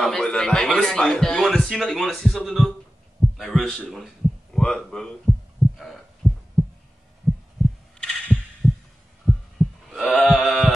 I'm with Today, that. my Like, hair wanna see- even you want to see that? You want to see something though? Like real shit. Wanna see? What, bro? Uh,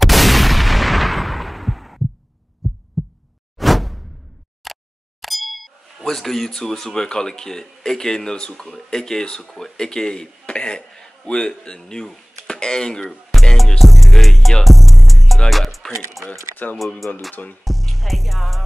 What's good, YouTube? It's Super Call Kid, aka No Suko, aka Suko, aka Bat, with a new banger, banger, so good, yeah. So now I got a prank, bro. Tell them what we're gonna do, Toni. Hey y'all,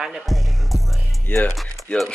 I never heard of this, but Yeah, yep.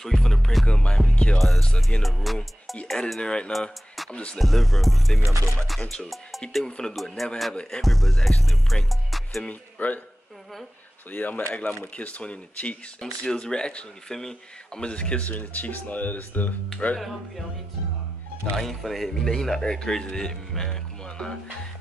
so we finna prank him, MiamiTheKid all that stuff. He in the room, he editing right now. I'm just in the living room, you feel me? I'm doing my intro. He think we finna do a never have a ever, but it's actually a prank. You feel me? Right? mm-hmm. So yeah, I'm gonna act like I'm gonna kiss Toni in the cheeks. I'm gonna see his reaction, you feel me? I'm gonna just kiss her in the cheeks and all that other stuff, right? I hope you don't hit you. Nah, he ain't finna hit me. He not that crazy to hit me, man. Come on,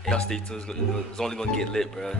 nah. Y'all stay tuned. It's only gonna get lit, bro.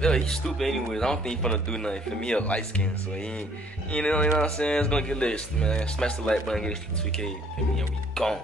Yeah, he's stupid anyways. I don't um think he finna do nothing for me. A light skin, so he ain't, you know, you know what I'm saying? It's gonna get lit, man. Smash the like button, get to 2K, for me, and we gone.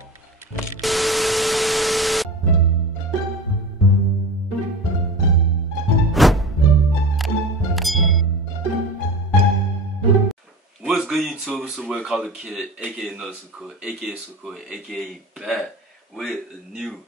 What's good, YouTube? It's your boy the Kid, aka No Sukoi, aka Sukoi, aka Bat, with a new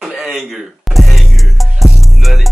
banger.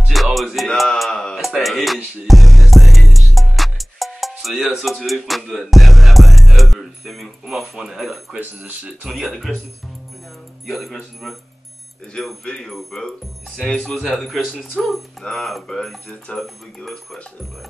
That's, you know, that shit always hit. Nah. That's that bro. hitting shit, you know me? That's that hitting shit, man. So yeah, so today we're gonna do a never have I ever, you feel me? With my phone, I got the questions and shit. Toni, you got the questions? No. You got the questions, bro? It's your video, bro. You saying you supposed to have the questions too? Nah, bro. You just tell people give us questions, bro.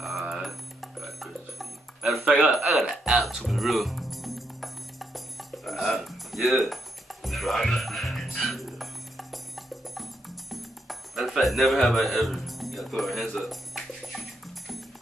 Alright, I got questions for you. Matter of fact, I got, I got an app to be real. Alright. Yeah. Bro, I got- Matter of fact, never have I ever. You gotta put our hands up.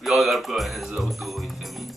We all gotta put our hands up with the you feel me?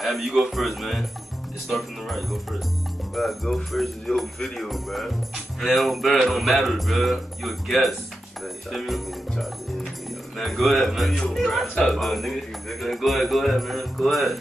Abby, you go first, man. Just start from the right, go first. Bro, go first is your video, bro. Man, it don't, bro, it don't matter, bro. You a guest. Man, Feel me? putting me in charge of your video. Man, go ahead, man. Video, bro. What's up, though, nigga? Man, go ahead, go ahead, man. Go ahead.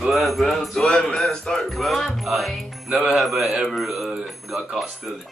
Go ahead, bro. Go ahead, man. Start, bro. Come on, boy. Alright, Never have I ever uh, got caught stealing.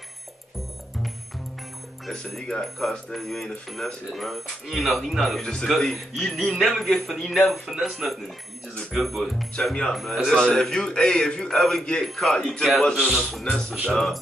Listen, you got caught still. You ain't a finesse, bro. You know, you not You a just a good. thief. You, you never get fin- you never finesse nothing. You just a good boy. Check me out, man. That's all Listen, if you, hey, if you ever get caught, you You just wasn't a finesse, dog.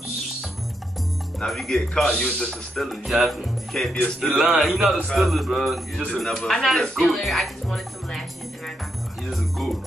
Now, if you get caught, you was just a stealer. You, Captain. you can't be a You stealer. lying. You not a Caught. stealer, bro. You just a never. I'm not a finesse. good. stealer. I just wanted some lashes and I got caught. You're just a guru.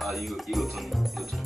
Ah, you you go, you go, Toni. Your turn.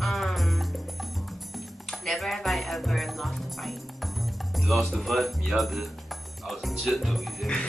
Um, never have I ever lost a fight. You lost the fight. I did. I was legit though. You did.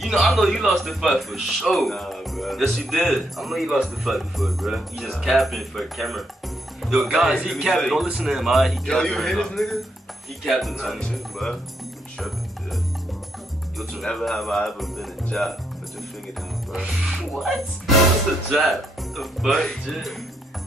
You know, I know you lost the fight for sure. Nah, bro. Yes, you did. I know you lost the fight before, bro. You just capping for a camera. Yo, guys, Hey, he capping. Don't listen to him, alright? He Yo, you hit this nigga? He capping, Nah, Toni. shit, bro. You tripping, yeah. Your turn. Never have I ever been a job. Put your finger down, bro. What? What's a jab? The fuck, Jit?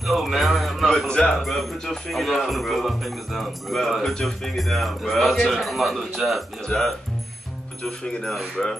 No, man, I'm not Good finna- job, bro. Put your finger I'm not down, gonna bro. put my fingers down, bro. Bro, put your finger down, It's bro. my turn. turn. I'm not no jab. Yeah. Job. Put your finger down, bro.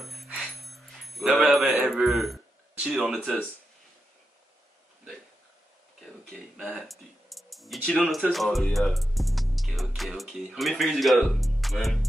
Go Never have I ever cheated on the test. Like, okay, okay, man. You cheated on the test? Oh, yeah. Okay, okay, okay. How many fingers you got up? One,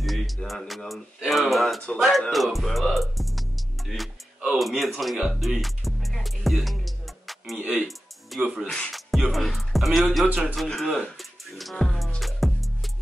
three. Damn, nigga, I'm, Damn. I'm not till What down, the bro. fuck? Three. Oh, me and Toni got three. I got eight Yeah. fingers up. Me eight. You go first. You go first. I mean, your, your turn, Toni. Do it. Um,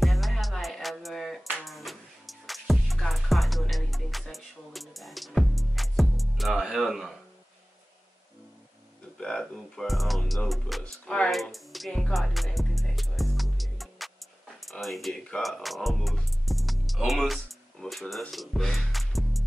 never have I ever um got caught doing anything sexual in the bathroom at school. Nah, hell no. The bathroom part, I don't know, but school, Or being caught doing anything sexual at school. Period. I ain't getting caught. I almost. Almost. I'm a finesse, bro.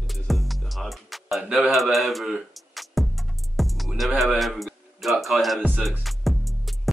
It's just a, the hobby. I never have I ever. Never have I ever got caught having sex.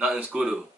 Not in school though.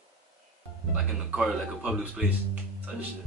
Like in the car, like a public space type of shit.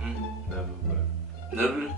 Hmm? Never, bro. Never.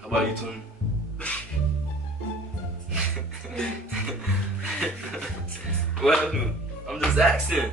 How about you, Toni? well, I'm just asking.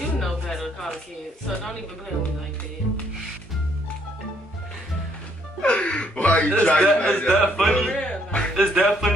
You know better call the kids, so don't even play with me like that. Why are you Is trying that, like is that For funny? real, like, Is that funny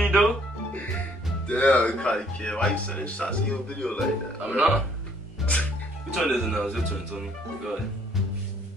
though? Damn, Cardi Kid. Why you sending shots in your video like that? I'm not. Which one is it now? It's your turn, Toni. Go ahead.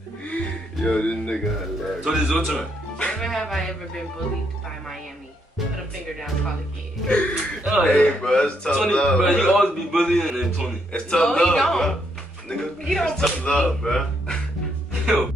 Yo, this nigga hilarious. Toni, it's your turn. Never have I ever been bullied by Miami. Put a finger down, Callofkidd. Oh, Hey, bro, it's tough Toni, love, bro, bro. you always be bullying and Toni. It's No, tough he love, bro. Nigga, He don't it's tough love, bro.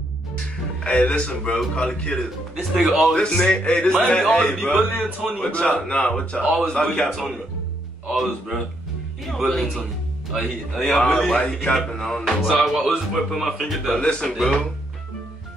Yo, Hey, listen, bro. Call the kid. this nigga always. This name, hey, this Miami man, always hey, be bro. bullying Toni, Watch bro. out, nah, watch out. Always Stop bullying capping, Toni. bro. Always, bro. You He don't bullying me. Toni. Oh, he, yeah, Why, bullying. why he capping? I don't know. So I, what was the point? Put my finger But down. listen, bro.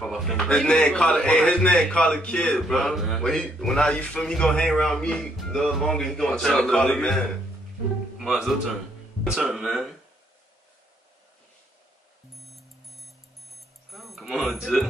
Put my finger His name call it. Hey, his name Callofkidd, bro. Yeah. When he, when I, you feel me, he gonna hang around me a little longer. He gonna turn out, to call little it man. Come on, it's your turn. Your turn, man. Come on, Jit.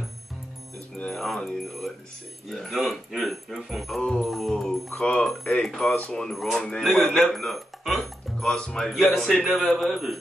This man, I don't even know what to say. You man. done. Here, your phone. Oh, call. Hey, call someone the wrong name. Nigga, never- hooking Up. Huh? Call somebody. the You gotta wrong say name. never ever ever.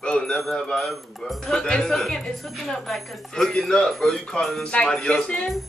Bro, never have I ever, bro. Put Hook, that it's in there. hooking, it's hooking up like considered. Hooking up, bro. You calling them Like somebody else? kissing,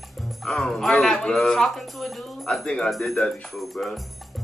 I don't or know, like when bro. you talking to a dude. I think I did that before, bro.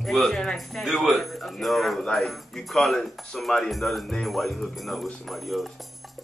Then What? like sex Do or what? Okay, No, now- like you calling somebody another name while you hooking up with somebody else.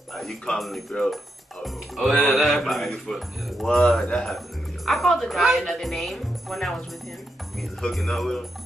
Like you calling the girl. Oh, Oh yeah, that happened to me before. Yeah. What? That happened to me. I called the guy another name when I was with him. Me hooking up with him.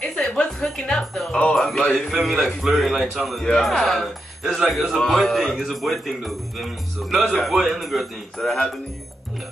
It's a what's hooking up though? Oh, I mean, Like you feel me, like flirting, like trying to. Yeah. trying to- It's like it's a boy What? thing. It's a boy thing though. You feel me? So no, it's a boy and a girl thing. So that happened to you? Yeah.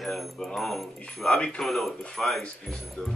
Yeah, but I don't. You feel? I be coming up with the fine excuses though.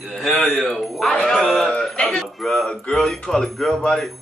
Yeah, hell yeah. What? I know. Uh, They just- bruh, a girl, you call a girl about it,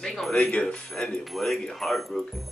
They gonna they get offended, boy, they get heartbroken.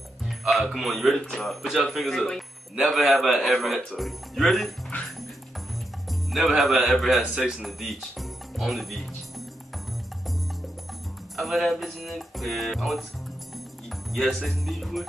Alright, come on, you ready? Put your fingers up. Never have I ever had. Sorry. You ready? Never have I ever had sex on the beach. On the beach. I've had that bitch in the. Uh, I went. To, you, you had sex on the beach before?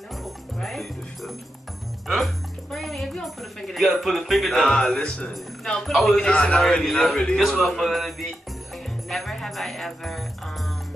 No, right? Plead the fifth. Huh? Miami, if you don't put a finger down. You gotta put a finger down. Nah, listen. No, put a I was finger just down. Nah, not already. really, not really. Guess what I wasn't fucked really. on the beach? Never have I ever um.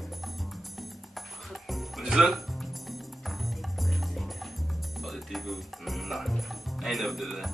What you said? People. Mm, nah. I ain't never did that.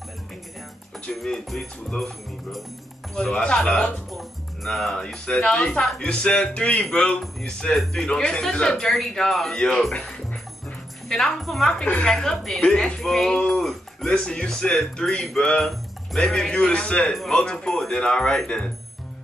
Put a finger down. What you mean? Three too low for me, bro. Well, So you I talked to slide. multiple. Nah, you said No, three. stop. You said three, bro. You said three. Don't You're change such it a dirty dog. Yo, Then I'm gonna put my finger back up then. big That's the fool. Listen, you said three, bro. Maybe if you would have said multiple, then all right then.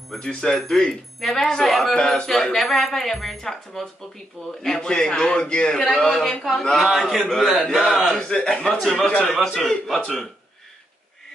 But you said three. Never have So I I ever passed hooked up, right- never have I ever talked to multiple people You at one can't time. go again, Can I go again, Colin? Nah, you can't do that. Yeah, Nah. you said- My turn, my turn, tryna my turn, cheat. my turn.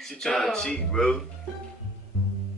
She trying to cheat, bro.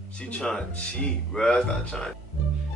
She trying to cheat, bro. That's not trying.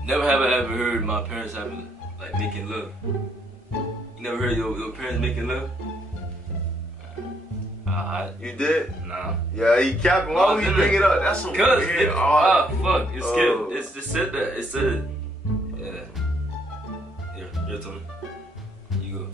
Never have I ever heard my parents having like making love. You never heard your, your parents making love? Uh, You did? nah. Yeah, he capping. Why would he bring it up? That's some Cause weird. it, art. ah fuck, it's Oh. skipped. It's it said that. It said. Yeah. Yeah, your turn. You go.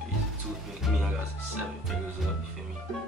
Three, two, three. I mean, I got seven fingers up. You feel me?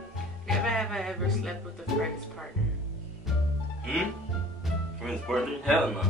Never have I ever slept with a friend's partner. Hmm. Friends, partner? Hell no.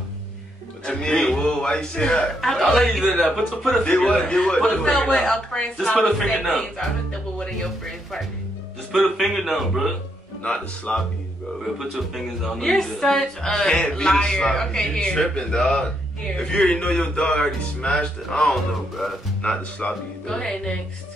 What you mean? Whoa, why you say that? I I'll let you do that. Put put a Did finger what? down. Did what? Put I a Did hooked finger up with down. Just put a finger sex down. Games. I hooked up with one of your friend's partners. Just put a finger down, bro. Not the sloppies, bro. Bro, put your fingers on down. You're Don't such a Can't be the liar. Okay, you here. tripping, dog. Here. If you already know your dog already smashed it, I don't know, bro. Not the sloppies, Go ahead next.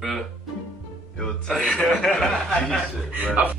Bro. Yo, tell me, Jesus, bro.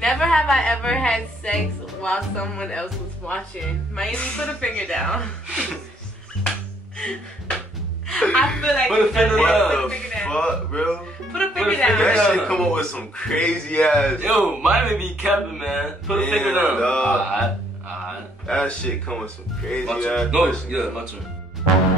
Never have I ever had sex while someone else was watching. Miami, put a finger down. I feel like Put a finger said What Put a finger down. fuck, bro? Put a finger a down. finger That down. shit come up with some crazy ass. Yo, Miami be capping, man. Put a finger down. dog. Alright, alright. That shit come with some crazy My ass. turn. No, questions. yeah, my turn.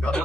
Never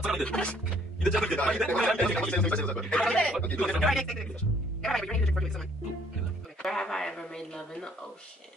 have I ever made love in the ocean.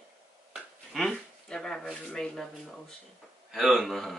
Hmm? Never have I ever made love in the ocean. Hell no.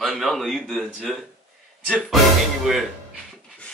I don't know you did, Jit. Jit fuck anywhere.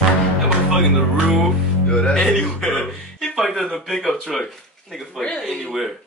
That was fucking the roof. Yo, Anywhere. He fucked in the pickup truck. Nigga fuck Really? anywhere.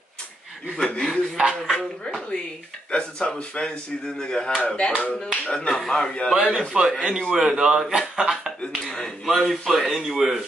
You believe this man, bro? Really? That's the type of fantasy this nigga have, That's bro. new. That's not my reality. Miami That's fuck anywhere, dog. This nigga ain't. Miami fuck anywhere.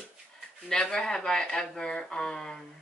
Never have I ever um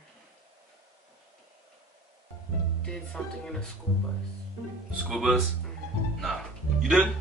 did something in a school bus. School bus? Nah. You did?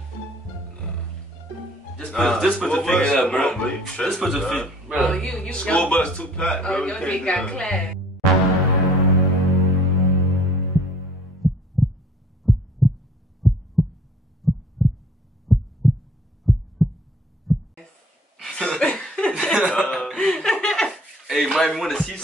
Just put, Nah, just put the school finger up, bro. on, bro. You Just put tripping, your dog. feet, Oh, bro. you you School your, bus too packed, bro. Oh, your can't dick got that. class.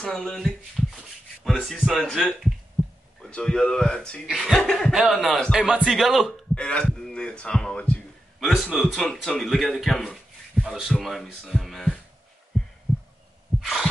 Miami, wanna see something, little nigga? Wanna see something, Jit? with your yellow ass teeth. Hell no. Hey, my teeth yellow. hey, that's the nigga talking about what you. But listen to Toni, Toni, look at the camera. I'll show Miami something, man.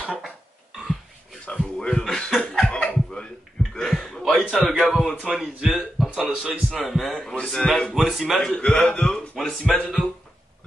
What type of weirdo shit you on, bro? You, you good, bro? Why you trying to grab up on Toni, Jit? I'm trying to show you something, man. Wanna You see magic? you- Wanna see magic? You good, dude? Wanna see magic, though?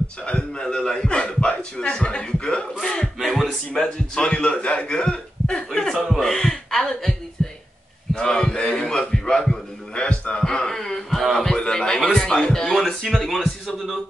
Child, this man look like he about to bite you or something. You good, bro? Man, wanna see magic, Toni look that good? What you talking about? I look ugly today. Nah, man, you must be rocking with the new hairstyle, huh? Mm-mm. Nah, I boy, don't look know, like- Wanna see, not you wanna see nothing? You wanna see something, though?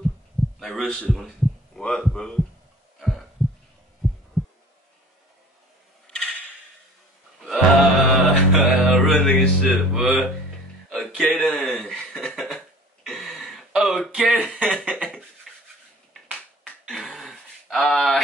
Like real shit. Wanna see? What, bro? Ah, real nigga shit, boy. Okay then. okay then. Ah,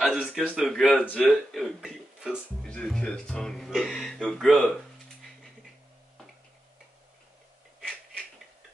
I just kissed a girl, Jit. It was deep pussy. You just kissed Toni, bro. Yo, girl.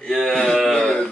yeah,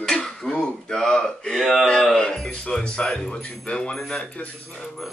Ooh, dog. yeah. He's so excited. What you been wanting that kiss or something, bro?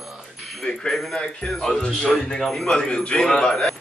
You been craving that kiss? I was just gonna you show you, nigga, I'm He must have been dreaming about that.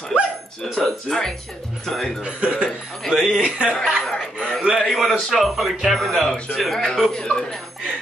What? What's up, Jit? All right, chill. chill. I know, bro. Okay. Look, he, Alright, look, he wanna show up for the camera Nah, now. chill, Chill, All right, cool. chill.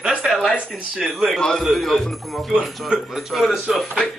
Sit down. That's that light skin shit. Look, Pause the look, video. I'm look. finna put my You phone wanna, on charge. Let it you wanna show a fake?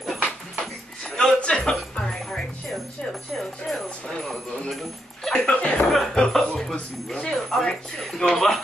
Yo, chill. All right, all right, chill, chill, chill, chill. Hang on, bro, nigga. Chill, What pussy, bro? chill. All right, chill. No vibe.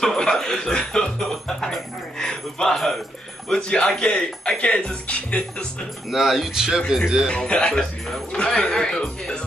No All vibe. right, all right. Vibe. What you? I can't. I can't just kiss. Nah, you tripping, Jit. On my pussy, man. All right, all right, chill.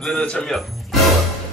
Look, Never. turn me up.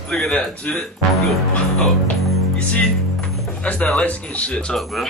Look at that, shit. Yo, oh. You see? That's that light skin shit. What's up, bro?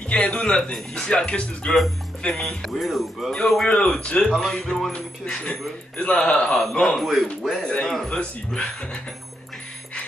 You can't do nothing. You see, I kissed this girl. Feel me? Weirdo, bro. Yo, weirdo, Jit. How long you been wanting to kiss her, bro? It's not how, how That long. boy wet, you huh? pussy, bro.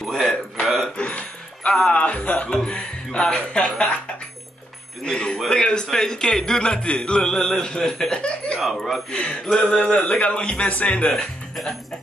Wet, bro. ah. You wet, bro. This nigga wet. Look at his face. You can't do nothing. Look, look, look, look. Y'all. Look, look, look, look how long he been saying that.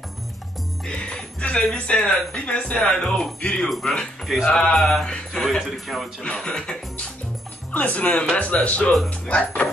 Just let me saying that. He been saying that the whole video, bro. Okay, so Ah. so wait till the camera turn off. Listen to him, man. That's not short. What? All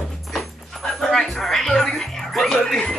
right, all right, all right, all right. What, look, nigga?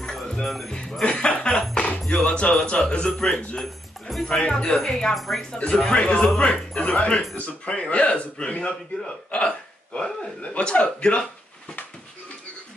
Yo, done nigga, bro. Yo, what's up, what's up? It's a prank, Jit. Every time y'all Yeah. come y'all break something It's a prank, it's a prank. It's a prank. It's a prank, right? Yeah, it's a prank. Let me help you get up. Ah, Go ahead. Let me. what's up? Get up. Bruh, y'all, I'm ready.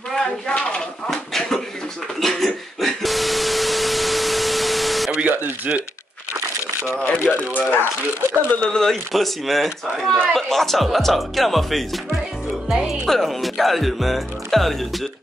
And we got this Jit. That's And we got your this. Look, look, look, look, look, he pussy, man. Tighten Why? up. But watch out, watch out. Get out my face. Bruh, it's late. Look at him. Get out of here, man. Get out of here, Jit.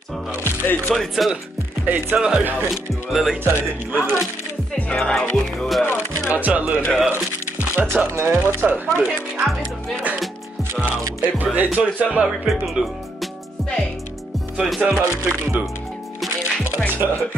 Hey, Toni, tell him. Hey, tell him how you. Look, look, he trying to hit me. Look, look. just sitting here I'll right whoop here. your Come ass. on, sit Watch out, little nigga. Watch out, man. Watch out. Why Look. can't we? I'm in the middle. Hey, your bro, ass. hey, Toni, tell him how we picked him, dude. Stay. Toni, tell him how we picked him, dude. And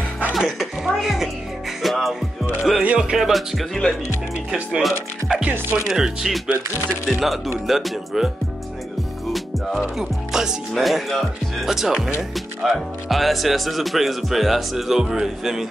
Why are you here? I'll whoop your ass. Look, he don't care about you because he let me, let me kiss Toni. What? I kissed Toni in her cheeks, but this shit did not do nothing, bro. This nigga's goop, dog. You pussy, Tighten man. up, What's up, man? Alright. Alright, that's it. That's it. A prayer. It's a prayer. That's it. It's over. it, You feel me?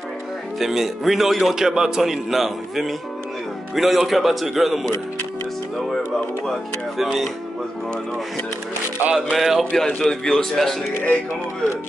Feel me? We know you don't care about Toni now. You feel me? We know you don't care about your girl no more. Listen, don't worry about who I care about. me? What's going on? Alright, man. I hope y'all enjoy the video, especially. Hey, come over here.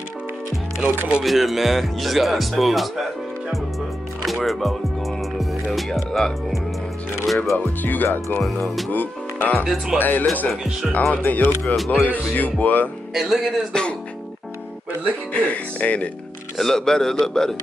You know, come over here, man. You just got Check me out, exposed. check. Pass me the camera. Don't worry about what's going on over here. We got a lot going on. Just worry about what you got going on, Goop. Uh, hey, listen. Shirt, I don't bro. think your girl loyal for you, boy. Hey, look at this, though. But look at this. Ain't it? It look better. It look better.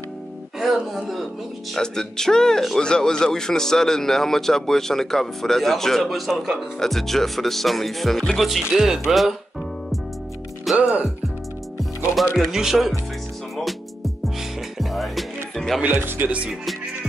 Hell no, look, man, you That's the tripping. drip. What's up? What's up? We finna sell it, man. How much y'all boys trying to copy for? That's Yeah, how the much y'all drip. boys trying to cop this? That's a drip for the summer. You feel me? Look what you did, bro. Look. You gonna buy me a new shirt? Fix it some more. Alright, you feel me? How many likes you get this to?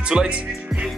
Two likes? You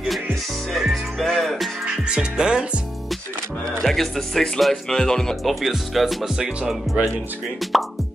get it. It's six bands. Six bands? Six bands. That gets the six likes, man. It's only gonna- don't forget to subscribe to my second channel right here on the screen.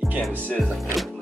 You can't resist. I can't.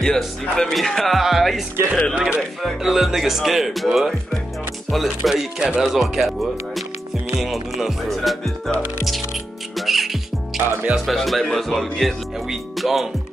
Yes, you feel me? you scared. Look at that. That little nigga scared, boy. Well, look, bro, you cap. That's all cap, boy. Feel me? Ain't gonna do nothing for real. that bitch die. Right. Alright, man. Our special light on we get, and we gone.